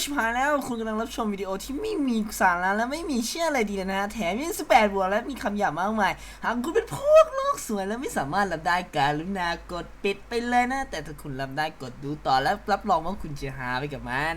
ชิบหายแล้วคุณกำลังรับชมวิดีโอที่ไม่มีสาระและไม่มีเชื่ออะไรดีเลยนะฮะแถมยัง18บวกและมีคำหยาบมากมาย หากคุณเป็นพวกโลกสวยและไม่สามารถรับได้การุณากดปิดไปเลยนะ แต่ถ้าคุณรับได้กดดูต่อและรับรองว่าคุณจะหาไปกับมัน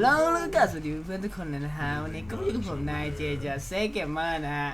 แล้วแล้วก็สวัสดีเพื่อนทุกคนเลยนะฮะวันนี้ก็อยู่กับผมนายเจจาเซเกมเมอร์นะฮะ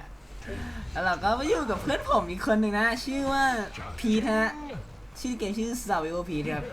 แล้วเราก็มาอยู่กับเพื่อนผมอีกคนหนึ่งนะ ชื่อว่าพีทฮะชื่อเกมชื่อซาวิโอพีทครับ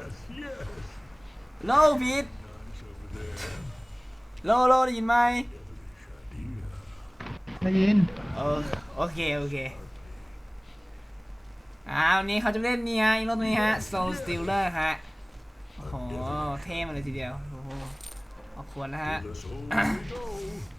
โลพีท โลโลได้ยินไหมได้ยินเออโอเค โอเคอ่าวันนี้เขาจะเล่นนี่ฮะอีรถนี้ฮะ Soul Stealer ฮะ โอ้โห เท่มาเลยทีเดียว โอ้โหเอาควรนะฮะ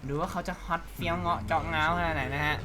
ดูว่าเขาจะฮอตเฟี้ยวเงาะเจาะเงาขนาดไหนนะฮะ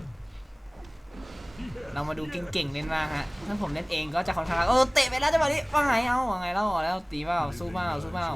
เรามาดูเก่งๆเล่นบ้างฮะ ถ้าผมเล่นเองก็จะค่อนข้างเออเตะไปแล้วจังหวะนี้ว่าไงเอาว่าไงเล่าแล้วตีเปล่าสู้เปล่าสู้เปล่า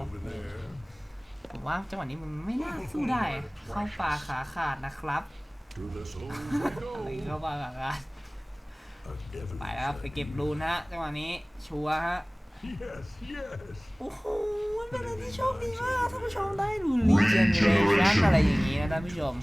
ผมว่าจังหวะนี้มันไม่น่าสู้ได้ เข้าป่าขาขาดนะครับอะไรเข้าป่าขาขาดไปแล้วครับ ไปเก็บรูนฮะจังหวะนี้ชัวร์ฮะโอ้โหมันเป็นอะไรที่โชคดีมากท่านผู้ชมได้รูนรีเจนเรชั่นอะไรอย่างนี้นะท่านผู้ชม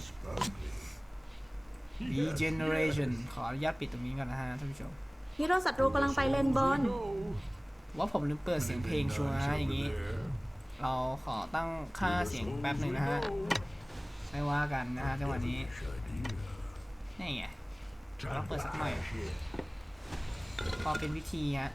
regeneration ขออนุญาตปิดตรงนี้ก่อนนะฮะท่านผู้ชม ฮีโร่ศัตรูกำลังไปเลนบอลว่าผมลืมเปิดเสียงเพลงชัวร์ฮะอย่างนี้ เราขอตั้งค่าเสียงแป๊บหนึ่งนะฮะ ไม่ว่ากันนะฮะจังหวะนี้ นี่ไงเราเปิดสักหน่อย พอเป็นวิธีฮะ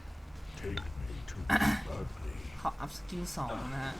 ขออัพสกิลสองนะฮะ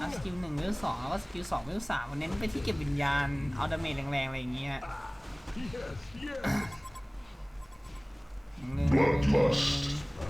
อัพสกิลหนึ่งเวลสองแล้วก็สกิลสองเวลสามเน้นไปที่เก็บวิญญาณ เอาดาเมจแรงๆ อะไรอย่างเงี้ย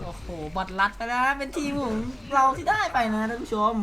โอ้โหบัตรลัดไปแล้วนะเป็นทีมของเราที่ได้ไปนะท่านผู้ชม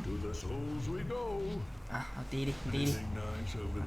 อะเอาตีดิตีดิ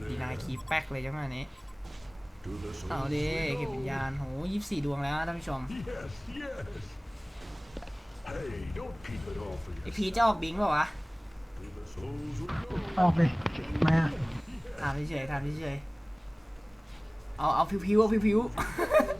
ตีนายคีแป๊กเลยจังหวะนี้เอาดิเก็บวิญญาณโหยี่สิบสี่ดวงแล้วนะท่านผู้ชมไอพีจะออกบิงเปล่าวะออกเลยมาถามเฉยๆถามเฉยๆเอาเอาพิวๆเอาพิวๆ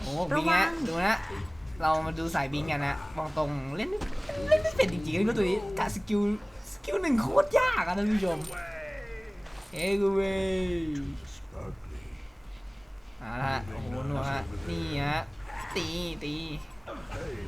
โอ้บิงฮะดูนะ เรามาดูสายบิงกันนะบอกตรงเล่นเล่นไม่เป็นจริงๆเลยตัวนี้กะสกิลสกิลหนึ่งโคตรยากอะท่านผู้ชมเอ้ยกูเว้ยเอาละฮะโอ้โหหนัวฮะนี่ฮะตีตี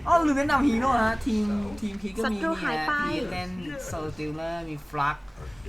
อ๋อลืมแนะนำฮีโร่ฮะ ทีมทีมพีทก็มีศัตรูนี่หายฮะไปพีทเล่นโซลติลเลอร์มีฟลัก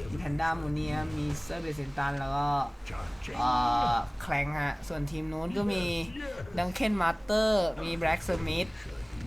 มีแพนด้ามูเนียมีเซอร์เบเซนตัน แล้วก็เอ่อแคลงฮะ ส่วนทีมนู้นก็มีดังเคนมาสเตอร์มีแบล็กสมิธ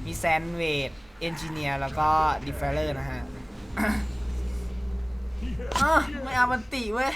มีแซนเวดเอนจิเนียร์แล้วก็ดิฟเฟเลอร์นะฮะอะไม่เอามันติเว้ย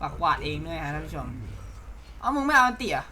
ปากหวาดเองด้วยฮะท่านผู้ชม เอ้ามึงไม่เอาอันติอะ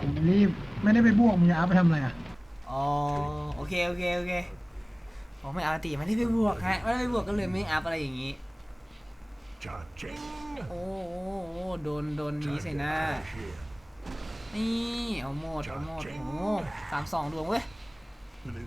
ผมรีบไม่ได้ไปบวกมึงจะอัพไปทำอะไรอะอ๋อโอเคโอเคโอเคผมไม่เอาอันติไม่ได้ไปบวกฮะไม่ได้ไปบวกก็เลยไม่อัพอะไรอย่างงี้โอ้โหโดนโดนนี้ใส่หน้า นี่เอาโหมดเอาโหมดโอ้สามสองดวงเว้ย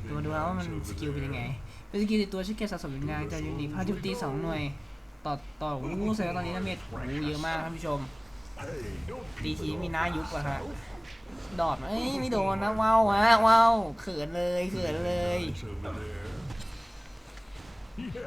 ดูมาดูแล้วว่ามันสกิลเป็นยังไง เป็นสกิลในตัวชื่อเกตสะสมวิญญาณจะยูนิตพาจุตีสองหน่วย ต่อต่อโอ้โหแสดงว่าตอนนี้ดาเมจโอ้โหเยอะมากท่านผู้ชม ตีทีมีหน้ายุบอะฮะ ดอดมาเอ้ยไม่โดนนะว้าวฮะว้าวเขินเลยเขินเลย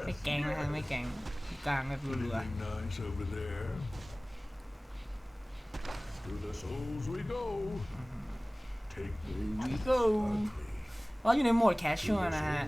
ไม่แกงนะฮะไม่แกงกลางแบบรัวๆเราอยู่ในโหมดแคชชัวนะฮะ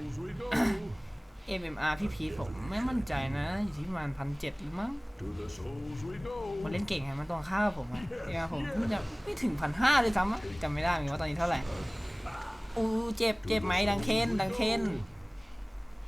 MMR พี่พีทผมไม่มั่นใจนะ อยู่ที่ประมาณพันเจ็ดหรือมั้งคนเล่นเก่งไงมันต้องค่าผมอะเนี่ยผมเพิ่งจะไม่ถึงพันห้าเลยซ้ำจำไม่ได้เหมือนว่าตอนนี้เท่าไหร่อู้เจ็บเจ็บไหมดังเคนดังเคน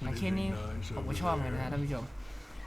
ดังเคนนี่ผมก็ชอบเหมือนกันนะฮะท่านผู้ชม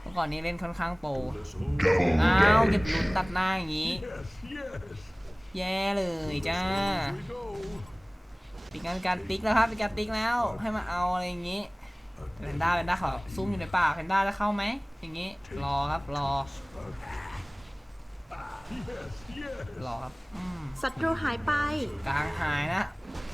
เมื่อก่อนนี้เล่นค่อนข้างโปรอ้าวเก็บลุ้นตัดหน้าอย่างนี้ แย่เลยจ้าปิดการการติ๊กแล้วครับปิดการติ๊กแล้วให้มาเอาอะไรอย่างนี้ แพนด้าแพนด้าขอซุ่มอยู่ในป่าแพนด้าจะเข้าไหมอย่างนี้รอครับรอรอครับอืมศัตรูหายไปกลางหายนะ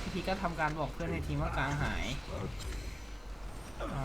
พี่พีก็ทำการบอกเพื่อนในทีมว่ากลางหาย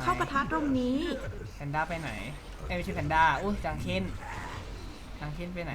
เข้าปะทะตรงนี้ แพนด้าไปไหนเอ้ยไม่ใช่แพนด้าอุ้ยจางเคนแพดันเคนไปไหน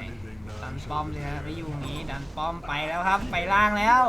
ดันป้อมเลยฮะไปอยู่อย่างนี้ดันป้อมไปแล้วครับ ไปล่างแล้ว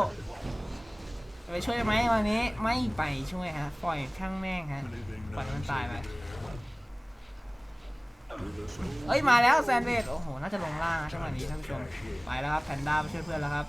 จะไปช่วยไหมวันนี้ไม่ไปช่วยฮะปล่อยช่างแม่งฮะปล่อยมันตายไปเอ้ยมาแล้วแซนเวดโอ้โหน่าจะลงล่างนะจังหวะนี้ท่านผู้ชมไปแล้วครับแพนด้าไปช่วยเพื่อนแล้วครับ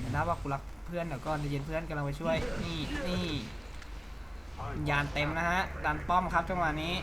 แพนด้าบอกกูรักเพื่อนเดี๋ยวก่อนใจเย็นเพื่อนกำลังไปช่วยนี่นี่วิญญาณเต็มนะฮะดันป้อมครับจังหวะนี้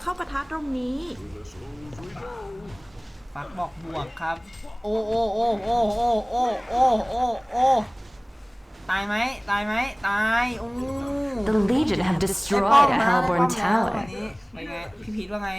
เข้าปะทะตรงนี้ ฟักบอกบวกครับ โอ้โอ้โอ้โอ้โอ้โอ้โอ้โอ้โอ้ตายไหมตายไหมตายโอ้ The Legion have ได้ destroyed ป้อม a นะได้ Hellborn ป้อมนะวั tower. นนี้ไปไงพี่พีทว่าไง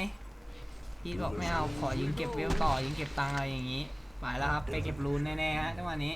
พีทบอกไม่เอาขอยิงเก็บเวลต่อยิงเก็บตังค์อะไรอย่างนี้ไปแล้วครับ ไปเก็บรูนแน่ๆฮะจังหวะนี้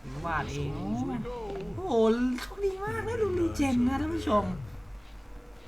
สิงหวาดเองโอ้โอ้โหโชคดีมากได้ดูรีเจนนะท่านผู้ชม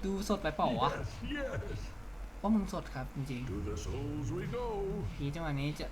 ดูสดไปเปล่าวะ ว่ามึงสดครับจริง To the souls we go. ๆพีจังหวะนี้จะ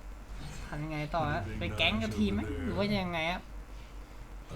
ทำยังไงต่อฮะไปแก๊งกับทีมไหมหรือว่าจะยังไงครับ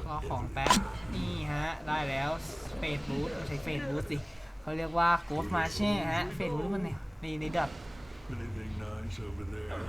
รอของแป๊บนี่ฮะ ได้แล้วเฟดบูธไม่ใช่เฟดบูธสิเขาเรียกว่าโกดมาเช่ฮะเฟดบูธมันเนี่ยในในดอท Anything nice over there?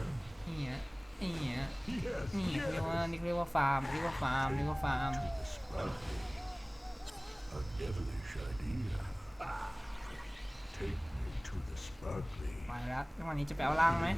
นี่ฮะนี่ฮะ Yes. นี่เขาเรียกว่านี่เขาเรียกว่าฟาร์มเรียกว่าฟาร์มเรียกว่าฟาร์ม A devilish idea. Take me to the sparkly. ไปแล้วจังหวะนี้จะไปเอาล่างไหม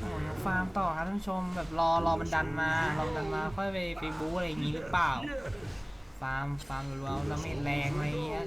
โอ้โหฟาร์มต่อครับท่านผู้ชมแบบรอรอมันดันมารอมันดันมาค่อยไปไปบู๊อะไรอย่างงี้หรือเปล่า ฟาร์มฟาร์มรัวๆแล้วไม่แรงอะไรอย่างเงี้ย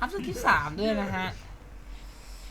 อัพสกิลสามด้วยนะฮะ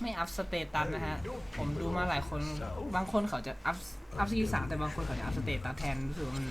ไม่อัพสเตตัสนะฮะ ผมดูมาหลายคนบางคนเขาจะอัพอัพสกิลสามแต่บางคนเขาจะอัพสเตตัสแทนรู้สึกว่ามัน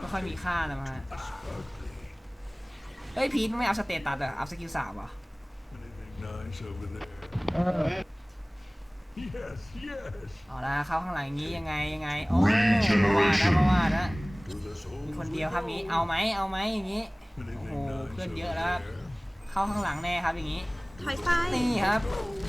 ไม่ค่อยมีค่านะฮะ เฮ้ยพีทไม่อัพสเตตัสอะอัพสกิลสามเหรอ Anything nice over there? เออ Yes, yes. เอาละเข้าข้างหลังอย่างงี้ยังไงยังไงโอ้มาว่านะมาว่านะ To the souls มีคน we เดียวครับ go. นี้เอาไหมเอาไหมอย่างงี้ Anything Oh, nice เพื่อน over เยอะแล้วครับ there? เข้าข้างหลังแน่ครับอย่างงี้ ถอยไปนี่ครับ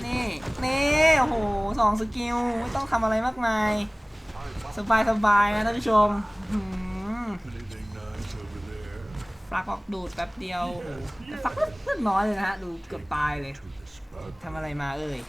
นี่นี่โอ้โหสองสกิลไม่ต้องทำอะไรมากมาย สบายสบายนะท่านผู้ชมหืม Anything nice over there? ฟลักออกดูดแป๊บเดียวฟักเลือดน้อยเลยนะฮะ ดูเกือบตายเลยทำอะไรมาเอ่ย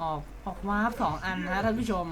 ออกออกวาร์ปสองอันนะท่านผู้ชม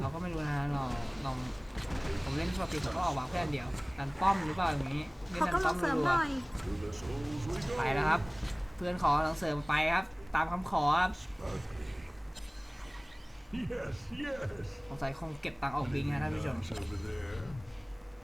เราก็ไม่รู้นะฮะเราลองผมเล่นปกติผมก็ออกวาร์ปแค่เดียวดันป้อมหรือเปล่าอย่างนี้เล่นเขาดันกำป้อมเสริมรัหวน่อยไปแล้วครับ เพื่อนขอหนังเสริมไปครับ ตามคำขอครับสงสัยคงเก็บตังค์ออกบิงนะท่านผู้ชม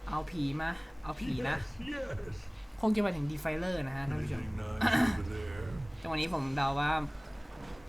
เอาผีมา เอาผีนะ Yes, yes. คงจะไปถึงดีไฟเลอร์นะฮะท่านผู้ชม Anything nice over there? จังหวะนี้ผมเดาว่า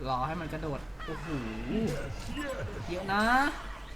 รอให้มันกระโดด โอ้โห Yes, yes. เยอะนะ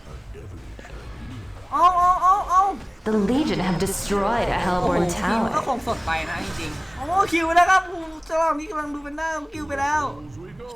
A devilish idea. เอาเอาเอาเอา The Legion have destroyed a โอ้โห Hellborn คิวก็ tower. คงสดไปนะจริงๆ โอ้คิวนะครับโอ้โหจังหวะนี้กำลังดูเป็นหน้าคิวไปแล้ว Souls we go.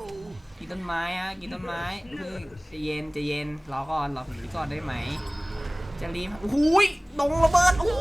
กี่ต้นไม้ฮะกี่ต้นไม้เพิ่งใจะเย็นใจะเย็นรอก่อนรอผีก่อนได้ไหม จะรีบโอ้โหยดงระเบิดโอ้โห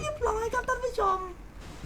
เรียบร้อยครับท่านผู้ชม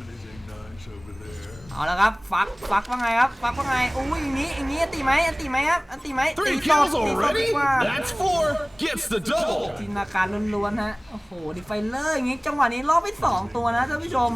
Anything nice over there? เอาละครับฟักฟักว่าไงครับฟักว่าไงโอ้ยอย่างนี้อย่างนี้อันติไหมอันติไหมครับอันติไหม Three ตีสด kills ตีสดดี already? กว่า That's four. Gets the double. จินตนาการล้วนๆฮะโอ้โหดิไฟเลอร์อย่างงี้จังหวะนี้รอบไปสองตัวนะท่านผู้ชม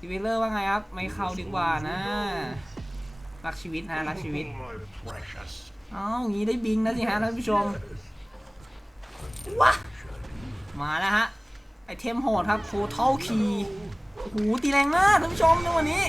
ดิไฟเลอร์ว่าไงครับไม่เข้าดีกว่านะรักชีวิตนะรักชีวิต My precious. เอ้าอย่างงี้ได้บิงนะสิฮะท่านผู้ชม ว้ามาแล้วฮะ ไอเทมโหดครับโคเทลคีโอ้โหตีแรงมากท่านผู้ชมจังหวะนี้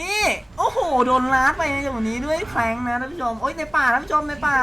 นี่ โอ้โห โดนลาดไปในจังหวะนี้ด้วยแพลงนะท่านผู้ชม โอ้ยในป่าท่านผู้ชมในป่า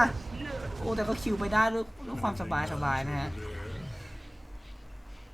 โอ้แต่ก็คิวไปได้ด้วยด้วยความสบายสบายๆนะฮะ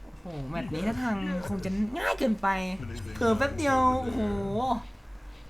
โอ้โหแมตช์นี้ถ้าทางคงจะง่ายเกินไปเผลอแป๊บเดียว โอ้โห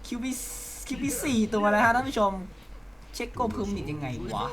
คิวบีคิวบีสี่ตัวแล้วฮะท่านผู้ชม เช็คโกเพิ่มนิดยังไงวะ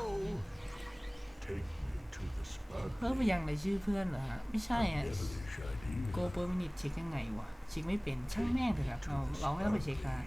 Take me to the sparkly. เพิ่มไปยังในชื่อเพื่อนเหรอฮะ ไม่ใช่ฮะ Devilish idea. โกเพิ่มนิดเช็คยังไงวะเช็คไม่เป็นช่างแม่งเถอะครับเราเราไม่ต้องไปเช็คนะ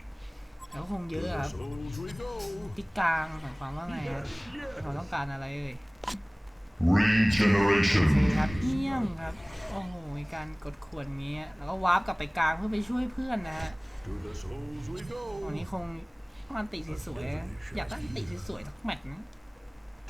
แล้วคงเย To อะ the ครับ souls we go. ติ๊กกลางหมายความว่าไงฮะเราต้องการอะไรเอ่ยโอ Regeneration. เคครับเยี่ยมครับ โอ้โหมีการกดขวดอย่างเงี้ยแล้วก็วาร์ปกลับไปกลางเพื่อไปช่วยเพื่อนนะฮะ To the souls we วัน go. นี้คงต้องการติสวยๆนะอยากได้ติสวยๆสักแมตช์นะ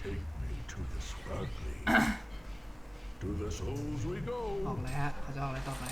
Take me to the sparkly. To the souls we ออก go. เลยฮะเขาจะออกอะไรต่อไป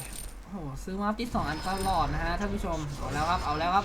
โอ้โหซื้อมาที่สองอันตลอดนะฮะท่านผู้ชมเอาแล้วครับเอาแล้วครับ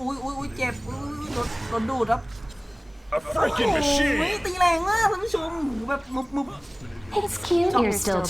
อุ้ยอุ้ยอุ้ยเจ็บอุ้ยอุ้ยโดนโดนดูดครับ A freaking โอ้ย machine! ตีแรงมากท่านผู้ชมโอ้โหแบบมุบมุบ It's cute you're still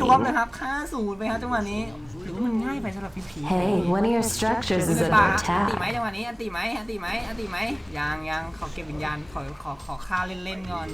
จวบ trying. เลยครับค่าสูตรไปครับจังหวะนี้หรือว่ามันง่ายไปสำหรับพี่พี Hey, one of your structures ไม่ is เป็น under ปะอันติไหม attack. จังหวะนี้อันติไหมอันติไหมอันติไหมยังยังขอเก็บวิญญาณขอขอขอฆ่าเล่นๆก่อน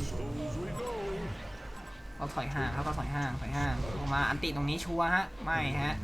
เขาถอยห่างเขาก็ถอยห่างถอยห่างออกมาอันติตรงนี้ชัวร์ฮะไม่ฮะ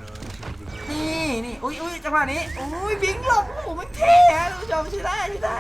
นี่นี่อุ้ยอุ้ยจังหวะนี้อุ้ยบิงหลบโอ้โหมันเท่ฮะท่านผู้ชมใช่ได้ใช่ได้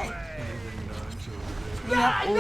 นี่ครับโอ้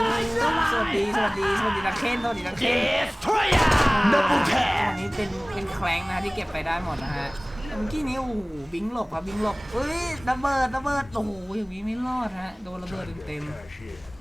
สวัสดีสวัสดีสวัสดีนักเคนสวัสดีนักเคน Double อันนี้เป็นเป็นแคลงนะที่เก็บไปได้หมดนะฮะแต่เมื่อกี้นี้โอ้โหบิงหลบครับบิงหลบเอ้ยระเบิดระเบิดโอ้โหอย่างนี้ไม่รอดฮะโดนระเบิดเต็มๆ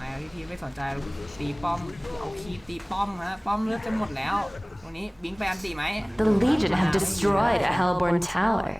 ไม่พี่พีไม่สนใจแล้วตีป้อมเอาคีย์ตีป้อมฮะป้อมเลือดจะหมดแล้ววันนี้บิงไปอันตีไหม The Legion have destroyed a Hellborn tower.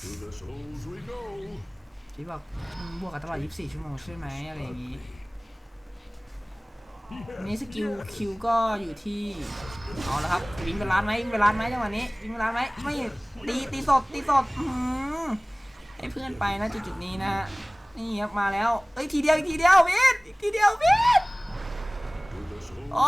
To the souls we go. พี่บอกอืมบวกกันตลอด 24 ชั่วโมงใช่ไหมอะไรอย่างนี้อันนี้สกิลคิวก็อยู่ที่เอาละครับวิ่งไปร้านไหมวิ่งไปร้านไหมจังหวะนี้วิ่งไปร้านไหมไม่ตีตีสดตีสดอื้อหือให้เพื่อนไปนะจุดๆนี้นะฮะ นี่ครับมาแล้วเอ้ยทีเดียวอีกทีเดียวพีทอีกทีเดียวพีทโอ้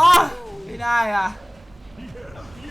ไม่ได้อะ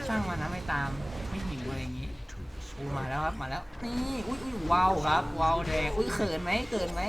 ช่างมันนะไม่ตามไม่หิวอะไรอย่างนี้อูมาแล้วครับมาแล้วนี่อุ้ยอุ้ยว้าวครับว้าวแดงอุ้ยเขินไหมเขินไหม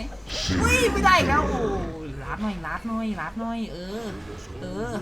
อุ้ยไม่ได้อีกแล้วโอ้ยลัดหน่อยลัดหน่อยลัดหน่อยเออเออ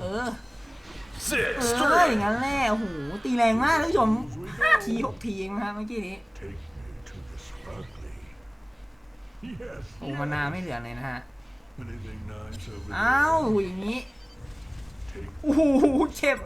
เออเอออย่างนั้นแหละโอ้โหตีแรงมากท่านผู้ชมห้าทีหกทีเองนะครับเมื่อกี้นี้ Take me to the sparkly. Yes, โอ้มานาไม่เหลือเลยนะฮะ anything nice over อ้าว there. อย่างนี้ Take โอ้โหเจ็บ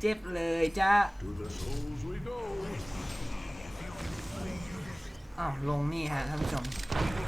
เจ็บเลยจ้า to the souls we go. อ้าวลงนี่ฮะท่านผู้ชม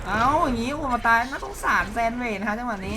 เอ้าอย่างนี้โอ้มาตายน่าสงสารแซนเวทนะฮะจังหวะนี้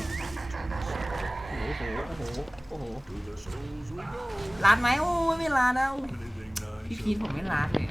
โอ้โห โอ้โห โอ้โห To the souls we go. ร้านไหมโอ้ยไม่ร้านแล้ว Anything nice พี่พีทผมไม่ร้านเลย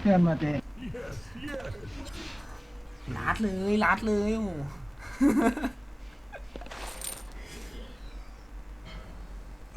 เพื่อนมาเจ Yes, yes. ร้านเลยร้านเลยโอ้โห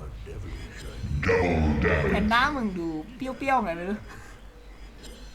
A devilish idea. แพนด้ามึงดูเปรี้ยวๆไงไม่รู้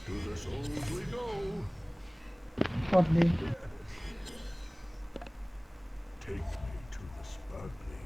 To the souls we go. กดดิ Take me to the sparkly.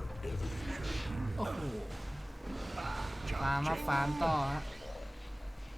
A devilish idea. โอ้โหฟาร์มมาฟาร์มต่อฮะ To the souls we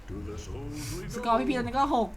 สกอร์ go. พี่พีตอนนี้ก็หก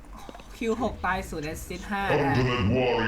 คิวหกตายสุดเอสซิสห้านะฮะ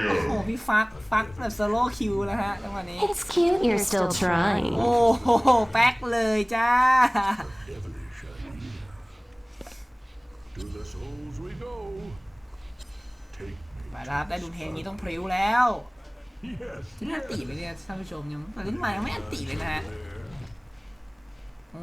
โอ้โหพี่ฟักฟักแบบสโลคิวนะฮะจังหวะนี้ It's cute you're still trying. โอ้โหแป๊กเลยจ้า Devilish idea. To the souls we go. Take me. ไปแล้วครับได้ดูเทนนี้ต้องพริ้วแล้ว Yes, ที่น่าตีเลยเนี่ยท่านผู้ชมยังตอนนี้มายังไม่อันตีเลยนะฮะ there. โอ้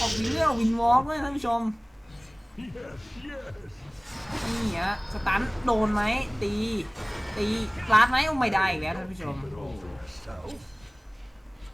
ออกวินเนอร์วินวอล์กด้วยท่านผู้ชม Yes, yes. นี่ฮะสตันโดนไหมตี ตีลาดไหมโอ้ไม่ได้อีกแล้วท่านผู้ชม But all from the south.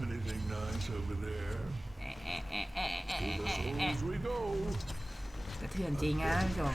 Anything nice over there? แอะแอะแอะแอะแอะ To the แอะแอะ souls we go. กระเทือนจริงนะท่านผู้ชม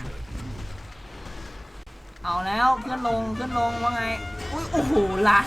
เอาแล้วเพื่อนลงเพื่อนลงว่าไง อุ้ยโอ้โหลาด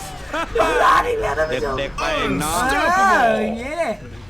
ลาดอีกแล้วท่านผู้ชมเด็กๆไปเองเนาะเอออย่างงี้ Anything nice over there?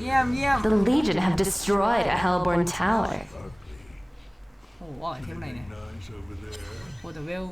เยี่ยมเยี่ยม The Legion have destroyed a Hellborn tower. โอ้โหอ่อนเทียมไหนเนี่ย Nice over there. โอ้แต่เวล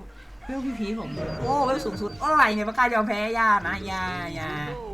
เวลพี่พีชผม โอ้เวลสูงสุดอะไรเนี่ยประกาศยอมแพ้ยานะยายา Go.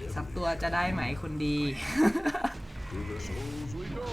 A สัก devilish ตัวจะได้ไหมคนดี to the souls we go.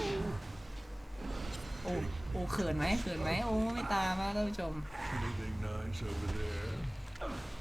โอ้โอ้เขินไหมเขินไหมโอ้ไม่ตามมาท่านผู้ชม Anything nice over there?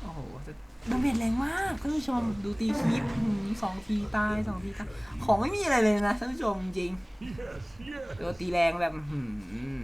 โอ้โหแต่ดาเมจแรงมากท่านผู้ชมดูตีคลิปอื้อหือสองทีตายสองทีตายของไม่มีอะไรเลยนะท่านผู้ชมจริง Yes, yes. ตัวตีแรงแบบอื้อหือ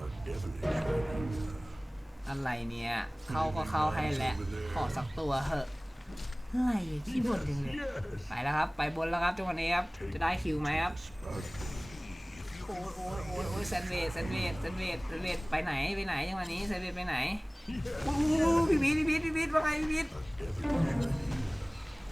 A devilish idea. อะไรเนี่ย เข้าก็เข้าให้แหละ ขอสักตัวเหอะอะไรขี้บ่นจังเลย Yes. ไปแล้วครับ ไปบนแล้วครับจังหวะนี้ครับ จะได้คิวไหมครับ Sparkly. โอ้ยโอ้ยโอ้ยโอ้ยแซนเวดแซนเวดแซนเวดแซนเวดไปไหนไปไหนจังหวะนี้แซนเวดไปไหนโอ้ยพี่พีทพี่พีทพี่พีทว่าไงพี่พีท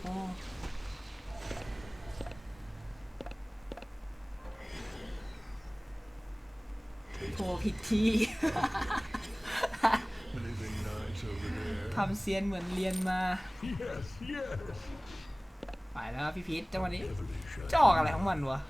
โอ้โทรผิดที่ Anything nice over there. ทำเซียนเหมือนเรียนมา Yes, yes. ไปแล้วครับพี่พีทจังหวะนี้ Devilish จะออกอะไรของมันวะ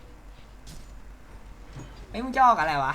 ไอ้ยมึงจะออกอะไรวะ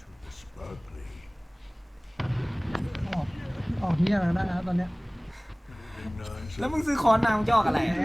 to the sparkly. ออกออกที่อะไรได้นะตอนเนี้ย Nice แล้วมึงซื้อคอนมามึงจะออกอะไรแหม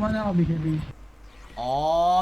ว่าจะเอาบีเคบีอ๋อ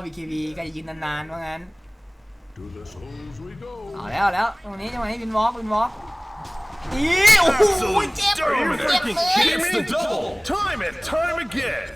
BKB ก็จะยืนนานๆว่างั้น to the souls we go. เอาแล้วเอาแล้วตรงนี้จังหวะนี้วินวอล์กวินวอล์กอีโอ้โหเจ็บ Damn it! เจ็บเลย Hits the double! Time and time again!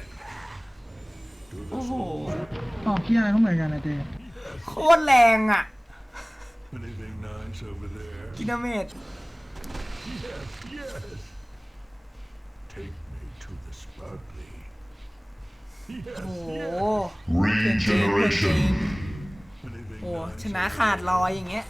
โอ้โหออกที่อะไรก็เหมือนกันนะเจโคตรแรงอะ Anything nice over there? กินเมต Yes, yes. Take me to the sparkly. โอ้ Yes, โหเปลี่ยนจริงเปลี่ยนจริง anything โอ้ nice ชนะ over ขาดลอยอย่างเงี้ย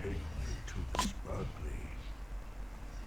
Take me to the sparkly.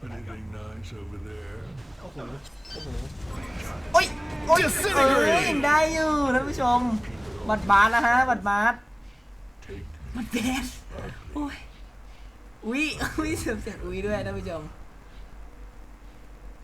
Anything nice over there? โอ้โหโอ้โหโอ้ยโอ้ย Disintegrate เออยังได้อยู่ท่านผู้ชม บัตรบาสแล้วฮะ บัตรบาส Take me บัตรเบสโอ้ย อุ้ยอุ้ยเสียงเสียงอุ้ยด้วยท่านผู้ชม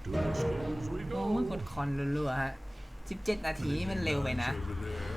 to the souls we โอ้ go. ยกดคอนรัวๆฮะ 17 นาทีนี่มันเร็วไปนะ Over there.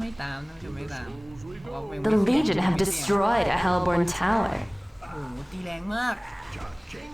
ไม่ตามท่านผู้ชมไม่ตาม Souls we เพราะว่า go. ไม่ The Legion have destroyed a Hellborn tower. โอ้โหตีแรงมาก Cha-ching.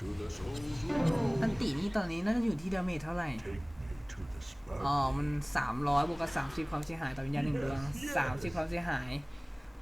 To the souls we go. อันตินี่ตอนนี้น่าจะอยู่ที่ดาเมจเท่าไหร่ Take อ๋อ มัน300บวกกับ30ความเสียหายต่อวิญญาณหนึ่งดวง30ความเสียหาย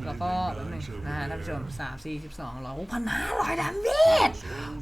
แล้วก็แป๊บหนึงนะฮะท่านผู้ชม3 4 12ร้อยพันห้าร้อยดาเมจ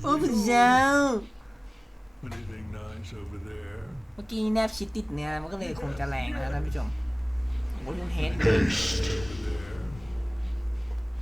โอ้พระเจ้า Anything nice over there? เมื่อกี้แนบชิดติดเนี่ยมันก็เลยคงจะแรงนะท่านผู้ชมโอ้ยลุนเฮด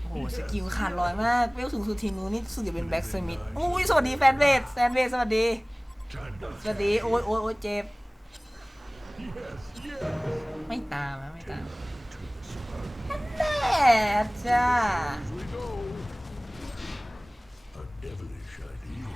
โอ้โหสกิลขาดลอยมากเวลสูงสุดทีมนู้นนี่สึกจะเป็นแบ็กสมิธโอ้ยสวัสดีแฟนเบสแฟนเบสสวัสดี Time to สวัสดีโอ้ยโอ้ยโอ้ยเจ็บ ไม่ตามนะไม่ตามแน่จ้า we go. A devilish idea.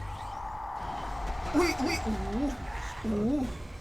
อุ้ยอุ้ยโอ้โหโอ้โห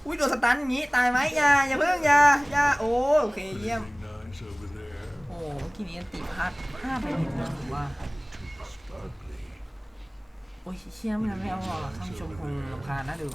อุ้ยโดนสตันอย่างนี้ตายไหมอย่าอย่าเพิ่งอย่าอย่าโอ้โอเคเยี่ยม Anything nice over there? โอ้โหเมื่อกี้นี้อันติพลาดพลาดไปนิดนึงถือว่า To the sparkly. โอ้ยเชี่ยไม่ทำไม่เอาหรอกท่านผู้ชมคงรำคาญนะดู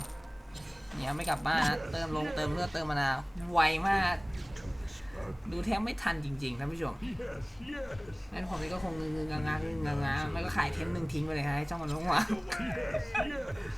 เนี่ยไม่กลับบ้านนะเติมลงเติมเลือดเติมมะนาวไวมาก To the sparkly. ดูแทบไม่ทันจริงๆท่านผู้ชม Yes, yes. งั้นผมนี่ก็คงงึงๆงางๆงึงๆงางๆไม่ก็ขายเทมหนึ่งทิ้งไปเลยฮะให้จ้องมันลงมา Yes, yes.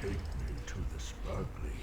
Take me to the sparkly.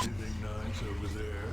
Anything nice over there?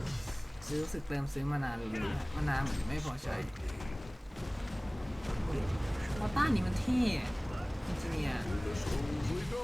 ซื้อรู้สึกเติมซื้อมานานเลยมานานเหมือนไม่พอใช้ม อต้านี่มันเท่จริงๆเนี่ย To the souls we go.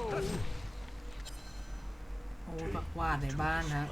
โอ้ปักวาดในบ้านนะ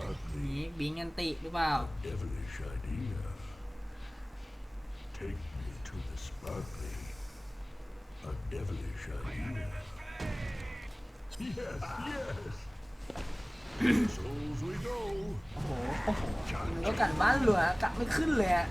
นี้บิงอันติหรือเปล่า devilish idea. Take me to the sparkly. A devilish idea. Yes, yes. Souls we go. โอ้โห โอ้โหมันก็กันบ้านเหลือกะไม่ขึ้นเลยอะ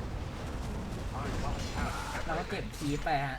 เราก็เก็บทีไปฮะ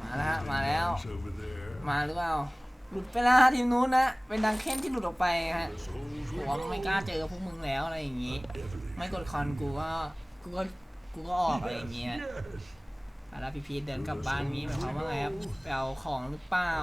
มาแล้วฮะมาแล้ว มาหรือเปล่า หลุดไปแล้วฮะทีมนู้นนะ เป็นดังเค้นที่หลุดออกไปฮะ The souls บอกว่าไม่กล้าเจอพวกมึงแล้วอะไรอย่างงี้ ไม่กดคอนกูก็ กูก็ กูก็ออกอะไรอย่างเงี้ย Yes. อะแล้วพี่พีทเดินกลับบ้านนี้หมายความว่าไงครับไปเอาของหรือเปล่า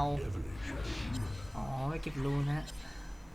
อ๋อไปเก็บรูนฮะ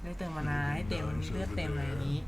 ได้เติมมานาให้เต็มเลือดเต็มอะไรอย่างนี้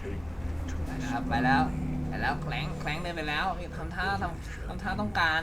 ไปแล้วครับไปแล้วไปแล้วแคลงแคลงเดินไปแล้วทำท่าทำทำท่าต้องการ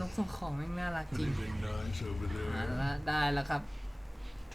นกส่งของแม่งน่ารักจริงแล้วได้แล้วครับ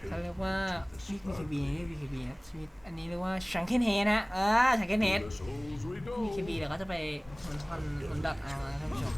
เขาเรียกว่าพีคีบีนี่บีเคบีนะชีวิตอันนี้เรียกว่าชังเคนเฮนะ เออชังเคนเฮ To the souls we บีเค go. บีเดี๋ยวก็จะไปมือนทอนมือนดักเอานะท่านผู้ชม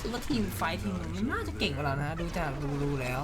ซึ่งว่าทีมไฟทีมมันน่าจะเก่งกว่าเรานะดูจากดูดูแล้ว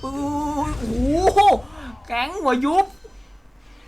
โอ้โหแก๊งหัวยุบ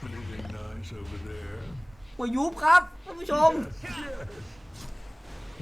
Anything nice over there? หัวยุบครับท่านผู้ชม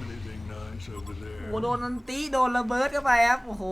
Anything nice over โอ้ there? โดนนันตีโดนระเบิดเข้าไปครับ โอ้โห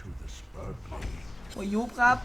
To the sparkly. โอ้ยยุบครับ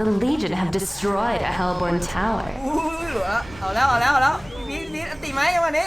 The Legion have destroyed a Hellborn tower. อุ้ยเหลือเอาแล้วเอาแล้วเอาแล้วนี่นี่อันติไหมวันนี้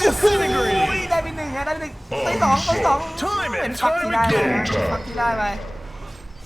Disintegrating. อุ้ยได้ไปหนึ่งนะได้ไปหนึ่งไปสองไปสอง Time it, เป็นฟักที่ได้ time เลย again. นะฟักที่ได้ไป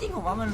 จริงผมว่ามัน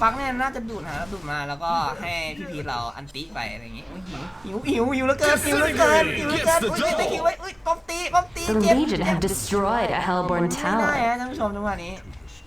ฟักเนี่ยน่าจะดูดนะดูดมาแล้วก็ให้พี่พีเราอันติไปอะไรอย่างงี้อุ๊ยหิวหิวหิวหิวแล้วเกินหิวแล้วเกินหิวแล้วเกินอุ้ยไม่หิวไว้อุ้ยป๊อปตีป๊อปตี The เจ็บ Legion เจ็บ have destroyed a Hellborn ไม่ได้ tower. ฮะท่านผู้ชมจังหวะนี้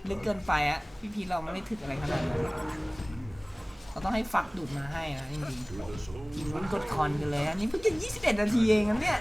ลึกเกินไปอะพี่พีเราไม่ได้ถึกอะไรขนาดนั้นเราต้องให้ฟักดูดมาให้นะจริงๆกินมันกดคอนกันเลยอันนี้เพิ่งจะ21 นาทีเองนะเนี่ย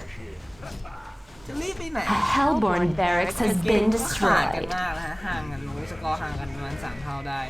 จะรีบไปไหน A Hellborn barracks has เกม been ก็ห่างกัน destroyed. มากนะฮะห่างกันโอ้ยสกอร์ห่างกันประมาณสามเท่าได้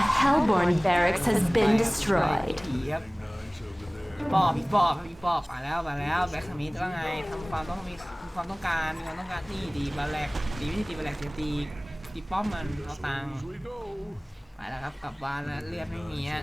A Hellborn barracks has been destroyed. ผีครับ Nice over there. ปอบพี่ปอบพี่ปอบมาแล้วมาแล้วแบ็คสมิธว่าไงทำความต้องมีมีความต้องการมีความต้องการนี่ดีบาแลกดีวิธีตีบาแลกจะตี ตีป้อมมันเอาตังค์ไปแล้วครับกลับบ้านแล้วเลือดไม่มีฮะ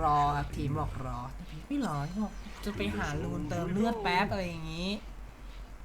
รอครับทีมบอกรอพี่ไม่รอที่บอกจะไปหาลูนเติมเลือดแป๊บอะไรอย่างนี้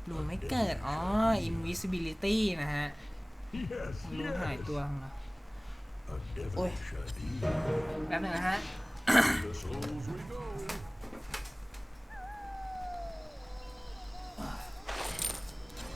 ลูนไม่เกิด อ๋อ invisibility นะฮะลูนหายตัวของเรา a devilish idea. แป๊บหนึงนะฮะ To the souls we go.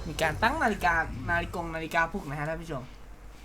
มีการตั้งนาฬิกานาฬิกงนาฬิกาปลุกนะฮะท่านผู้ชม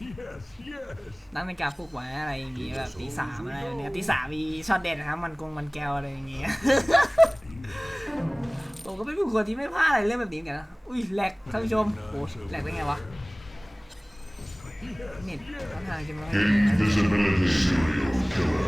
Yes, yes. ตั้งนาฬิกาปลุกไว้อะไรอย่างงี้แบบตีสามอะไรแบบเนี้ยตีสามมีช็อตเด็ดนะครับมันกงมันแก้วอะไรอย่างเงี้ยผมก็เป็นผู้คนที่ไม่พลาดอะไรเรื่องแบบนี้เหมือนกันนะอุ้ยแหลกท่านผู้ชมโอ้แหลกได้ไงวะเน็ตต้นทางจะมา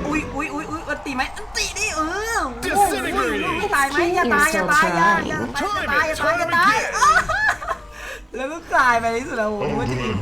อุ้ยอุ้ยอุ้ยอุ้ยอันตีไหมอันตีดิเออโอ้โหไม่ตายไหมอย่าตายอย่าตายอย่าอย่าตายอย่าตายอย่าตายอ้าว แล้วก็กลายไปในที่สุดแล้วโอ้โหจะกิน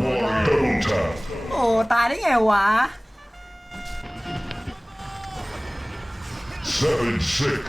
โอ้โหตายได้ไงวะ Seven sick.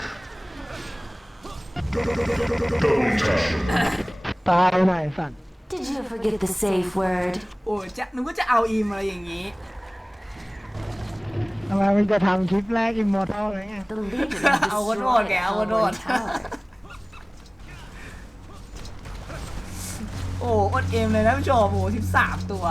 ตายหน่อยสัตว์ Did you forget the safe word? โอ้จะนึกว่าจะเอาอิมอะไรอย่างงี้ ทำไมมึงจะทำคลิปแรกอิมมอร์ทัลเลยไง The Legion have เอาคนโดด destroyed แก a เอาคนโดด Hellborn tower. โอ้อดเอ็มเลยนะผู้ชมโอ้สิบสามตัว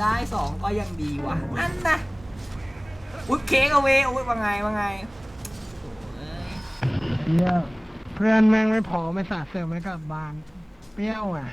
ได้สองก็ยังดีว่ะอันนะอุ้ยเค้กเอาเวอุ้ยว่าไงว่าไงโอ้ยเหี้ยเพื่อนแม่งไม่พอไม่สาดเสริมไว้กับบาง เปรี้ยวอะ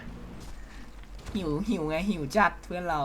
หิวหิวไงหิวจัดเพื่อนเรา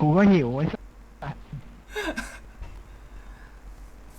กูก็หิวไอ้สัส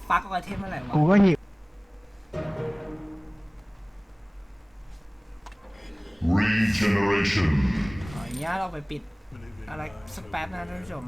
ฟักเอาไอเทมเมื่อไหร่วะ กูก็หิว Regeneration. ขออนุญาตเอาไปปิดอะไรสักแป๊บนะท่านผู้ชม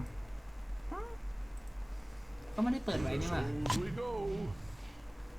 ก็ไม่ได้เปิดไว้นี่หว่า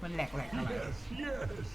มันแหลกแหลกอะไร Yes, yes.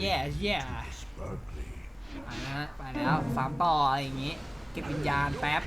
แย่แย่ Sparkly. ไปแล้วฮะไปแล้วฟาร์มต่ออะไรอย่างงี้ เก็บวิญญาณแป๊บ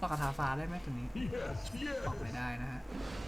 Keep it all for yourself. ต่อคาถาฟ้าได้ไหมตรงนี้ Yes, yes. ออกไปได้นะฮะ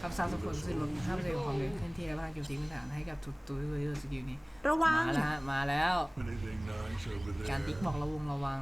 คำสั่งสกุลสิ้นลด5%ของความเร็วเคลื่อนที่และพลังเก็บทิ้งพื้นฐานให้กับทุกตัวด้วยสกิลนี้ ระวัมางแล้วฮะมาแล้ว Anything nice over there? การติ๊กบอกระวงระวัง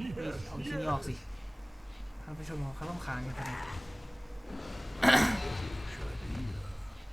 Yes, เอาชิ้นนี้ออกสิท่านผู้ชมเขาต้องคานกันพอดี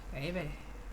ไปไป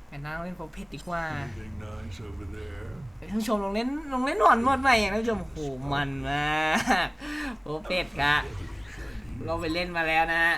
ไปนั่งเล่นโฟเพชรดีกว่า Anything nice over there? ท่านผู้ชมลองเล่นลองเล่นหนอนหมดใหม่อย่างท่านผู้ชมโอ้โหมันมากโฟเพชรครับ เราไปเล่นมาแล้วนะฮะ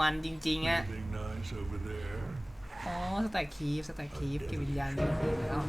มันจริงๆอะ Anything nice over there? อ๋อสแต็กคีฟสแต็กคีฟเก็บวิญญาณเยอะขึ้นแล้วอ๋อ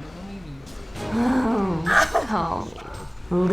นึกว่าไม่มี Oh,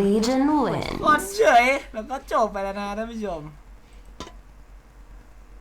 Legion win. กดเฉยแล้วก็จบไปแล้วนะท่านผู้ชม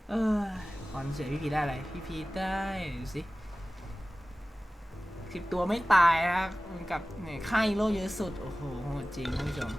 เออคอนเฉยพี่พีได้อะไร พี่พีได้ดูสิสิบตัวไม่ตายนะครับเหมือนกับเนี่ยค่ายฮีโร่เยอะสุด โอ้โหโหดจริงท่านผู้ชม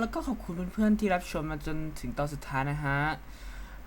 แล้วก็ขอบคุณเพื่อนๆที่รับชมมาจนถึงตอนสุดท้ายนะฮะ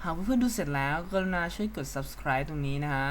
หากเพื่อนๆดูเสร็จแล้วกรุณาช่วยกด subscribe ตรงนี้นะฮะ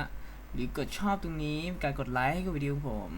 หรือกดชอบตรงนี้เป็นการกดไลค์ให้กับวิดีโอผม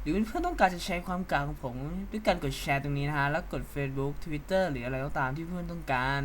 หรือเพื่อนๆต้องการจะแชร์ความกลางของผมด้วยการกดแชร์ตรงนี้นะฮะ แล้วกด Facebook Twitter หรืออะไรก็ตามที่เพื่อนต้องการ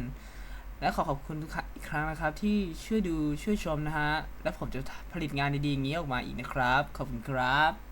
และขอขอบคุณทุกอีกครั้งนะครับ ที่ช่วยดูช่วยชมนะฮะ และผมจะผลิตงานดีๆอย่างนี้ออกมาอีกนะครับ ขอบคุณครับ